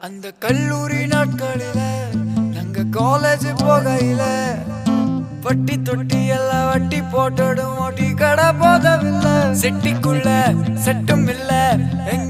அந்த கல்லூரி நாட்களில நாங்க காலேஜ் போகையில வட்டி தொட்டி எல்லாம் வட்டி போட்டுடும் ஓட்டி கடை போதவில்லை. செட்டிக்குள்ள செட்டும் இல்ல எங்க